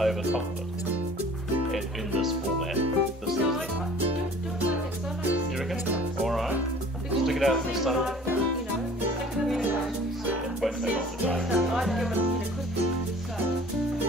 over top of it in, in this format. This is No, it. You reckon? All right. Stick it out in the sun. So It won't take off the day.